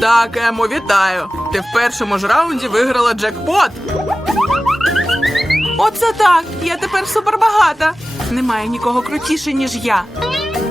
Так, Емо, вітаю. Ти в першому ж раунді виграла джекпот. Оце так. Я тепер супербагата. Немає нікого крутіше, ніж я.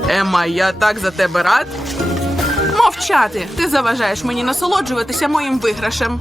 Емма, я так за тебе рад. Мовчати. Ти заважаєш мені насолоджуватися моїм виграшем.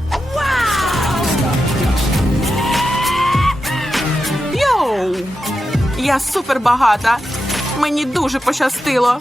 Йоу! Я супербагата. Мені дуже пощастило.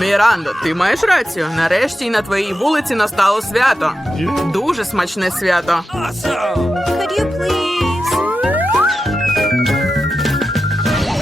Мірандо, ти маєш рацію. Нарешті на твоїй вулиці настало свято. Дуже смачне свято.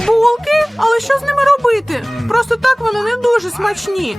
Булки? Але що з ними робити? Просто так вони не дуже смачні.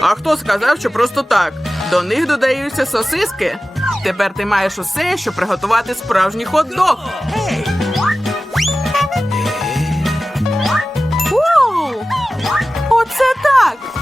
А хто сказав, що просто так? До них додаються сосиски. Тепер ти маєш усе, щоб приготувати справжній хот-дог.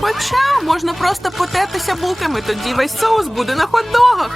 Хоча можна просто потертися булками, тоді весь соус буде на хот-догах.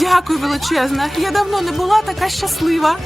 Дякую, величезна. Я давно не була така щаслива.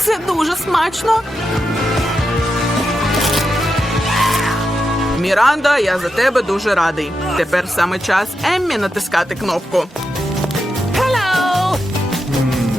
Це дуже смачно. Міранда, я за тебе дуже радий. Тепер саме час Еммі натискати кнопку.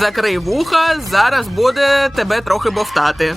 Закрий вуха, зараз буде тебе трохи бовтати.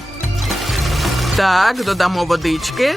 Так, додамо водички.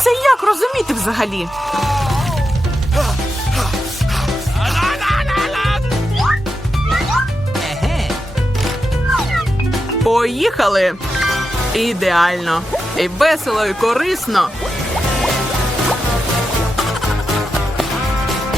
Це як розуміти взагалі? Поїхали! Ідеально! І весело, і корисно.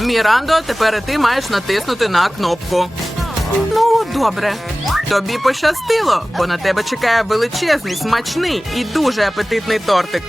Мірандо, тепер ти маєш натиснути на кнопку. Ну, добре. Тобі пощастило, бо на тебе чекає величезний, смачний і дуже апетитний тортик.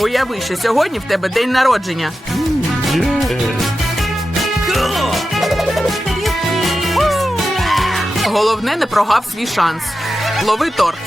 Уяви, що сьогодні в тебе день народження. Головне, не прогав свій шанс. Лови торт.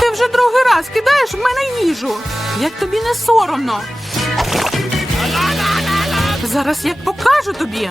Ти вже другий раз кидаєш в мене їжу. Як тобі не соромно. Зараз як покажу тобі.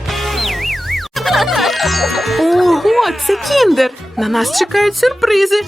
Ого, це кіндер! На нас чекають сюрпризи.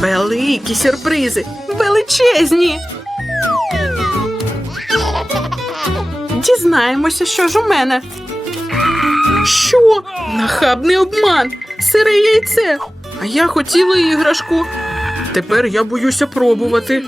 Великі сюрпризи, величезні. Дізнаємося, що ж у мене. Що? Нахабний обман, сире яйце. А я хотіла іграшку. Тепер я боюся пробувати.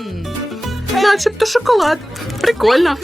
Начебто шоколад. Прикольно.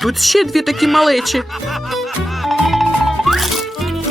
Тут ще дві такі малечі.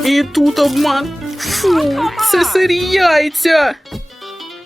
І тут обман. Фу, це сирі яйця.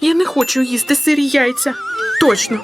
Я не хочу їсти сирі яйця. Точно,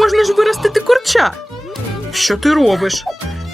можна ж виростити курча. Що ти робиш?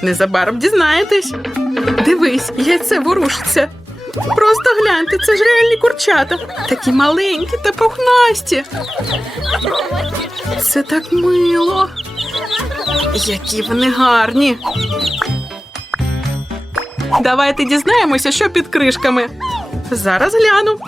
Незабаром дізнаєтесь. Дивись, яйце ворушиться. Просто гляньте, це ж реальні курчата. Такі маленькі та пухнасті. Це так мило. Які вони гарні. Давайте дізнаємося, що під кришками. Зараз гляну.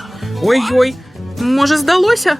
Ой-ой, може, здалося?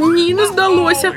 Ні, не здалося.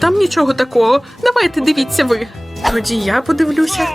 Там нічого такого. Давайте дивіться ви. Тоді я подивлюся.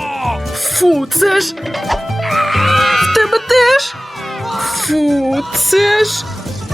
Фу, це ж. В тебе теж? Фу, це ж.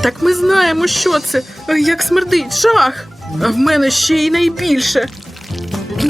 Так ми знаємо, що це. Як смердить, жах. А в мене ще й найбільше.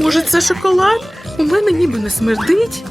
Може, це шоколад? У мене ніби не смердить.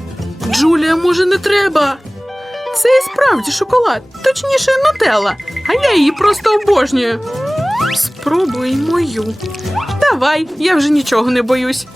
Джулія, може, не треба. Це і справді шоколад, точніше, нутелла, а я її просто обожнюю. Спробуй мою. Давай, я вже нічого не боюсь.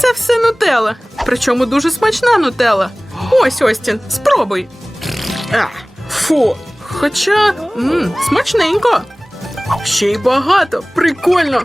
Це все нутелла, причому дуже смачна нутелла. Ось Остін, спробуй. А, фу. Хоча м, смачненько. Ще й багато, прикольно.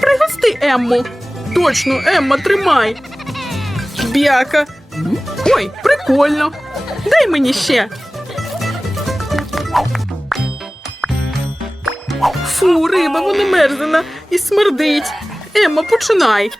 Пригости Емму. Точно, Емма, тримай. Бяка. Ой, прикольно. Дай мені ще. Фу, риба, вона мерзена і смердить. Емма, починай.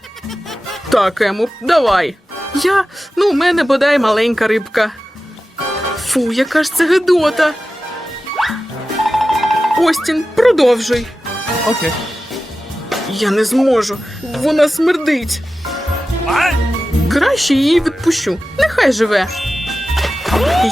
Так, Ему, давай. Я, ну, у мене бодай маленька рибка. Фу, яка ж це гидота. Остін, продовжуй. Okay. Я не зможу. Вона смердить. Краще її відпущу. Нехай живе.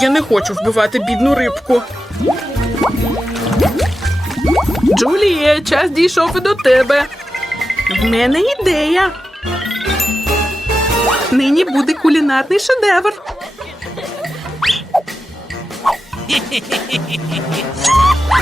Я не хочу вбивати бідну рибку. Джулія, час дійшов і до тебе. В мене ідея. Нині буде кулінарний шедевр.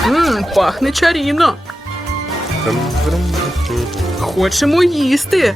Мм, пахне чарівно. Хочемо їсти.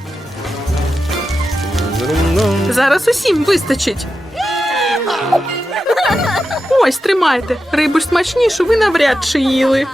Зараз усім вистачить. Ось, тримайте. Рибу ж смачнішу ви навряд чи їли.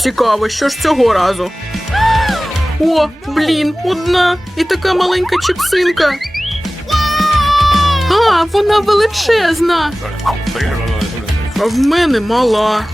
Цікаво, що ж цього разу. О, блін, одна і така маленька чіпсинка. А, вона величезна. А в мене мала.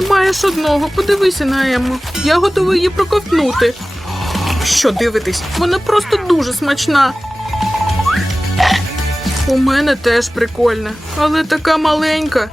Немає ж одного, подивися на Ему. Я готова її проковтнути. Що дивитись? Вона просто дуже смачна. У мене теж прикольна, але така маленька.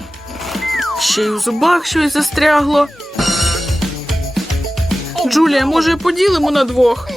Ще й у зубах щось застрягло. Джулія, може, поділимо на двох?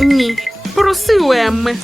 Ні. Проси у Емми.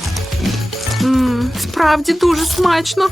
М, справді дуже смачно.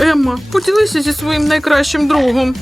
Емма, поділися зі своїм найкращим другом.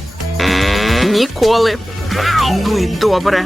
Ніколи. Ну і добре.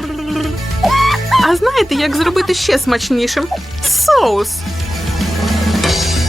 А знаєте, як зробити ще смачнішим? Соус.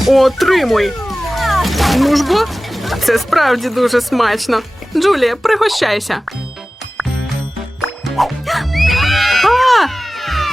Отримуй. Ну ж бо, це справді дуже смачно. Джулія, пригощайся. А!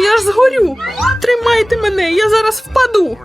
Я ж згорю. Тримайте мене, я зараз впаду.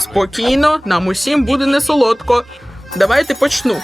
Спокійно, нам усім буде не солодко. Давайте почну.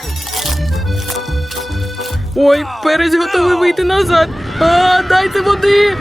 Ой, перець готовий вийти назад. А, дайте води.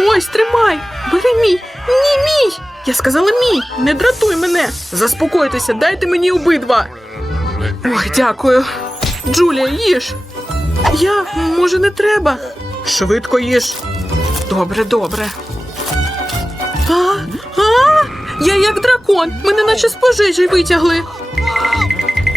Ось, тримай. Бери мій. Ні, мій. Я сказала мій. Не дратуй мене. Заспокойтеся, дайте мені обидва. Ой, дякую. Джулія, їж. Я, може, не треба. Швидко їж. Добре, добре. А, а, я як дракон, мене наче з пожежі витягли.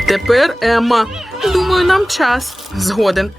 Тепер Емма. Думаю, нам час. Згоден.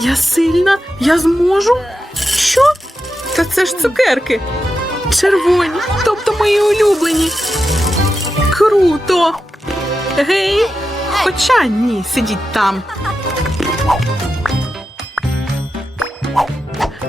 Я сильна, я зможу. Що? Та це ж цукерки. Червоні, тобто мої улюблені. Круто. Гей. Хоча ні, сидіть там.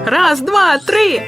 Раз, два, три.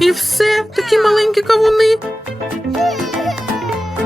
І все, такі маленькі кавуни.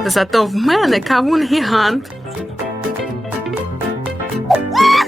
Зато в мене кавун гігант.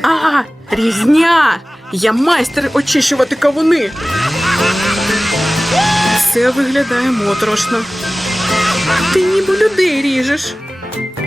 А, різня! Я майстер очищувати кавуни. Це виглядає моторошно. Ти ніби людей ріжеш.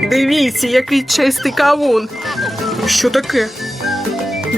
Дивіться, який чистий кавун. Що таке?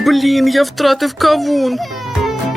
Блін, я втратив кавун.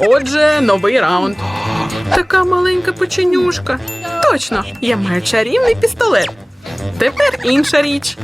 Отже, новий раунд. Така маленька печенюшка. Точно, я маю чарівний пістолет. Тепер інша річ.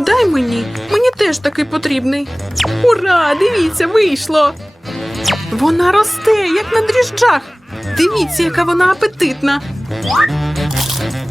Дай мені, мені теж такий потрібний. Ура! Дивіться, вийшло. Вона росте, як на дріжджах. Дивіться, яка вона апетитна.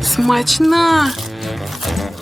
Смачна.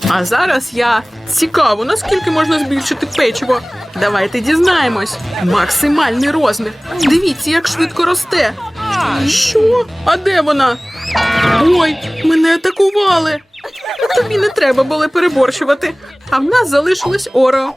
А зараз я цікаво, наскільки можна збільшити печиво. Давайте дізнаємось. Максимальний розмір. Дивіться, як швидко росте. Що? А де вона? Ой, мене атакували. Тобі не треба було переборщувати. А в нас залишилось Орео.